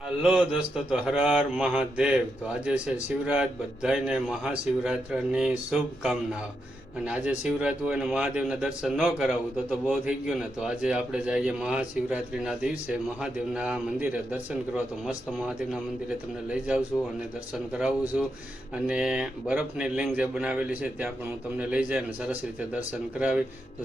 હાલો દોસ્તો, તો હર હર મહાદેવ. તો આજે છે શિવરાત. બધાયને મહાશિવરાત્રની શુભકામનાઓ. અને આજે શિવરાત હોય અને મહાદેવના દર્શન ન કરાવવું તો તો બહુ થઈ ગયું ને. તો આજે આપણે જઈએ મહાશિવરાત્રિના દિવસે. મહાદેવના મંદિરે દર્શન કરવા. તો મસ્ત મહાદેવના મંદિરે તમને લઈ જાઉં છું અને દર્શન કરાવું છું. અને બરફની લિંગ જે બનાવેલી છે ત્યાં પણ હું તમને લઈ જાય અને સરસ રીતે દર્શન કરાવી. તો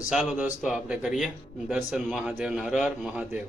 ચાલો દોસ્તો, આપણે કરીએ દર્શન. મહાદેવના હર હર મહાદેવ.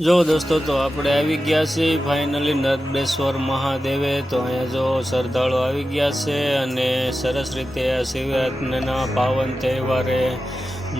જો દોસ્તો, તો આપણે આવી ગયા છીએ ફાઇનલી નર્મદેશ્વર મહાદેવે. તો અહીંયા જો શ્રદ્ધાળુ આવી ગયા છે અને સરસ રીતે આ શિવરાત્રિના પાવન તહેવારે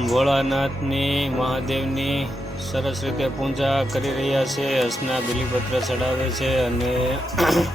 ભોળાનાથની, મહાદેવની સરસ રીતે પૂજા કરી રહ્યા છે હસના બિલીપત્ર ચડાવે છે અને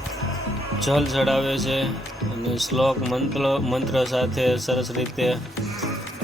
જલ ચડાવે છે અને શ્લોક મંત્ર મંત્ર સાથે સરસ રીતે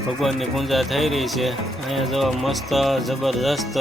ભગવાનની પૂજા થઈ રહી છે. અહીંયા જો મસ્ત, જબરજસ્ત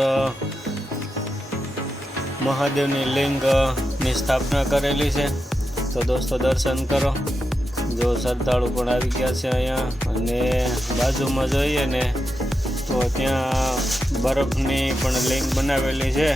મહાદેવની લિંગની સ્થાપના કરેલી છે. તો દોસ્તો, દર્શન કરો. જો શ્રદ્ધાળુ પણ આવી ગયા છે અહીંયા અને બાજુમાં જોઈએ ને, તો ત્યાં બરફની પણ લિંગ બનાવેલી છે.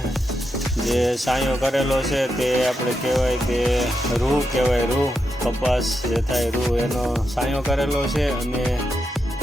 જે સાયો કરેલો છે તે આપણે કહેવાય કે રૂ, કહેવાય રૂ, કપાસ જે થાય રૂ, એનો સાયો કરેલો છે અને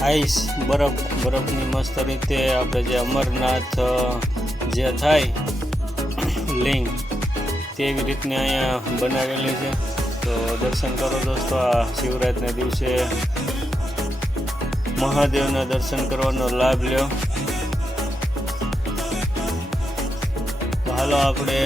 આઈસ, બરફ, બરફની મસ્ત રીતે આપણે જે અમરનાથ જે થાય લિંગ તેવી રીતને અહીંયા બનાવેલી છે. તો દર્શન કરો દોસ્તો, આ શિવરાતના દિવસે મહાદેવના દર્શન કરવાનો લાભ લ્યો. હાલો આપણે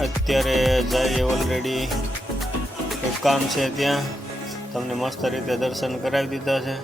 અત્યારે જઈએ ઓલરેડી એક કામ છે ત્યાં. તમને મસ્ત રીતે દર્શન કરાવી દીધા છે.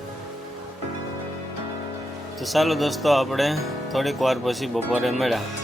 તો ચાલો દોસ્તો, આપણે થોડીક વાર પછી બપોરે મળ્યા.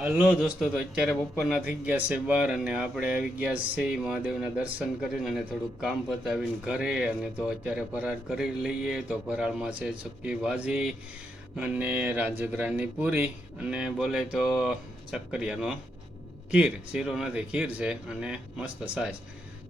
હાલો દોસ્તો, તો અત્યારે બપોરના થઈ ગયા છે બાર અને આપણે આવી ગયા છે મહાદેવના દર્શન કરીને અને થોડુંક કામ પતાવીને ઘરે અને તો અત્યારે ફરાળ કરી લઈએ તો ફરાળમાં છે ચક્કી ભાજી અને રાજગરાની પૂરી અને બોલે તો ચક્કરિયાનો ખીર શીરો નથી ખીર છે અને મસ્ત સાસ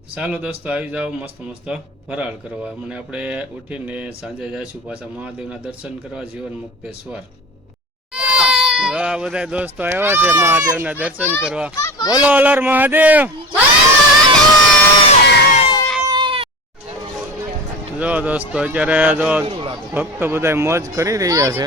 ચાલો દોસ્તો, આવી જાઓ, મસ્ત મસ્ત ફરાળ કરવા. અને આપણે ઉઠીને સાંજે જઈશું પાછા મહાદેવના દર્શન કરવા, જીવન મુક્તેશ્વર. બધા દોસ્તો આવ્યા છે મહાદેવના દર્શન કરવા. બોલો અલર મહાદેવ. જો દોસ્તો, અત્યારે જો ભક્તો બધા મોજ કરી રહ્યા છે.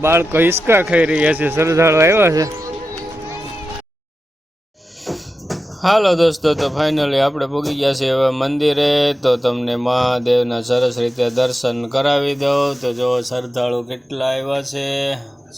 બાળકો હિસકા ખાઈ રહ્યા છે, શ્રદ્ધાળુ આવ્યા છે. હાલો દોસ્તો, તો ફાઇનલી આપણે પૂગી ગયા છે હવે મંદિરે. તો તમને મહાદેવના સરસ રીતે દર્શન કરાવી દઉં. તો જો શ્રદ્ધાળુ કેટલા આવ્યા છે.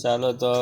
ચાલો તો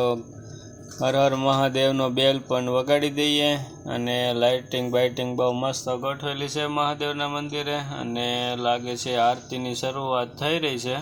હર હર મહાદેવનો બેલ પણ વગાડી દઈએ અને લાઇટિંગ બાઇટિંગ બહુ મસ્ત ગોઠવેલી છે મહાદેવના મંદિરે અને લાગે છે આરતીની શરૂઆત થઈ રહી છે.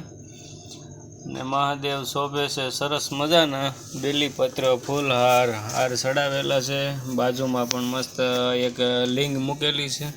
ને મહાદેવ શોભે છે સરસ મજાના બેલીપત્ર ફૂલહાર, હાર ચડાવેલા છે. બાજુમાં પણ મસ્ત એક લિંગ મૂકેલી છે.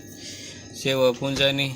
સેવા પૂજાની.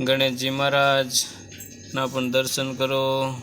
ગણેશજી મહારાજના પણ દર્શન કરો.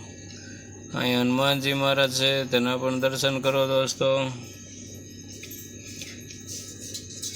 અહીંયા હનુમાનજી મહારાજ છે, તેના પણ દર્શન કરો દોસ્તો.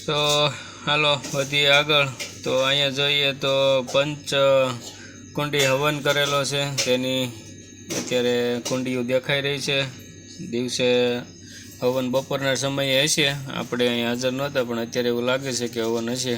તો હાલો, વધીએ આગળ. તો અહીંયા જોઈએ તો પંચ કુંડી હવન કરેલો છે, તેની અત્યારે કુંડીઓ દેખાઈ રહી છે. દિવસે હવન બપોરના સમયે હશે, આપણે અહીંયા હાજર નહોતા, પણ અત્યારે એવું લાગે છે કે હવન હશે.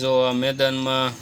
જો આ મેદાનમાં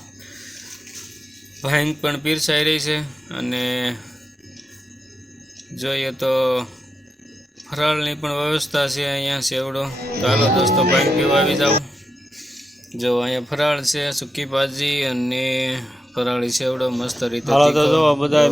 ભાંગ પણ પીરસાઈ રહી છે, અને જોઈએ તો ફરાળની પણ વ્યવસ્થા છે અહીંયા સેવડો ચાલો દોસ્તો પાણી પીવા આવી જાઓ. જો અહીંયા ફરાળ છે સૂકી ભાજી અને ફરાળી સેવડો મસ્ત રીતે હાલો તો જો બધા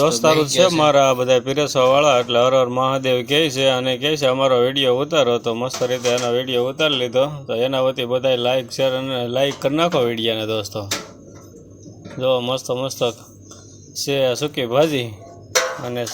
દોસ્તારો છે મારા બધા પીરસવા વાળા એટલે હર હર મહાદેવ કહે છે અને કહે છે અમારો વીડિયો ઉતારો. તો મસ્ત રીતે એનો વીડિયો ઉતારી લીધો. તો એના વતી બધા લાઈક શેર અને લાઈક કરી નાખો વિડીયાને દોસ્તો. જો મસ્ત મસ્ત છે સૂકી ભાજી અને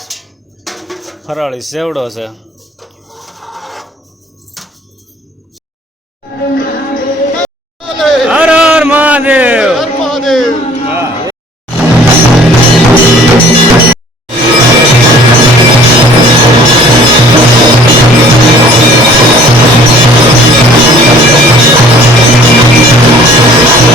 ફરાળી સેવડો છે. હર હર મહાદેવ.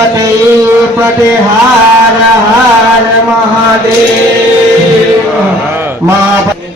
પાર્વતી પટે હાર હાર મહાદેવ. મા પટે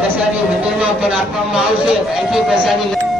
પ્રસાદી મંદિરમાં પણ આપવામાં આવશે અહીંથી પ્રસાદી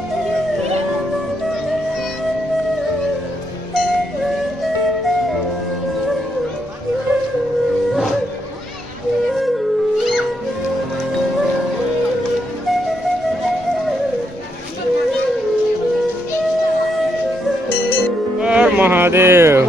મહાદેવ.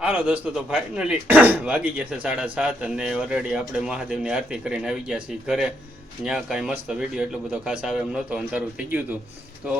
હાલો દોસ્તો, તો ફાઇનલી વાગી ગયા છે સાડા સાત અને ઓલરેડી આપણે મહાદેવની આરતી કરીને આવી ગયા છીએ ઘરે. ત્યાં કાંઈ મસ્ત વીડિયો એટલો બધો ખાસ આવે એમ નહોતો અંતરું થઈ ગયું હતું. તો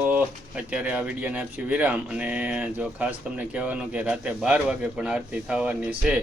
અત્યારે આ વિડીયોને આપશું વિરામ અને જો ખાસ તમને કહેવાનું કે રાતે બાર વાગે પણ આરતી થવાની છે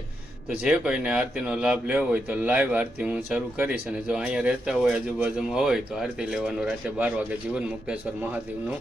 તો જે કોઈને આરતીનો લાભ લેવો હોય તો લાઈવ આરતી હું શરૂ કરીશ અને જો અહીંયા રહેતા હોય, આજુબાજુમાં હોય તો આરતી લેવાનો રાતે બાર વાગે જીવન મુક્તેશ્વર મહાદેવનો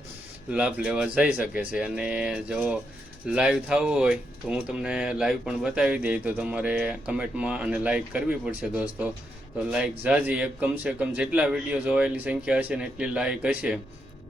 લાભ લેવા જઈ શકે છે. અને જો લાઈવ થવું હોય તો હું તમને લાઈવ પણ બતાવી દઈ. તો તમારે કમેન્ટમાં અને લાઈક કરવી પડશે દોસ્તો. તો લાઈક જાજી એક કમસે કમ જેટલા વીડિયો જોવાયેલી સંખ્યા હશે ને એટલી લાઈક હશે.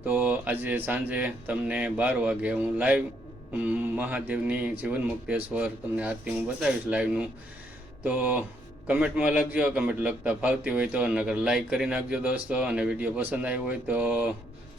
તો આજે સાંજે તમને બાર વાગે હું લાઈવ મહાદેવની જીવન મુક્તેશ્વર તમને આરતી હું બતાવીશ લાઈવનું તો કમેન્ટમાં લખજો કમેન્ટ લખતા ફાવતી હોય તો નગર લાઈક કરી નાખજો દોસ્તો. અને વીડિયો પસંદ આવ્યો હોય તો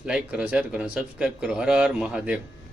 લાઈક કરો શેર કરો સબસ્ક્રાઈબ કરો. હર હર મહાદેવ.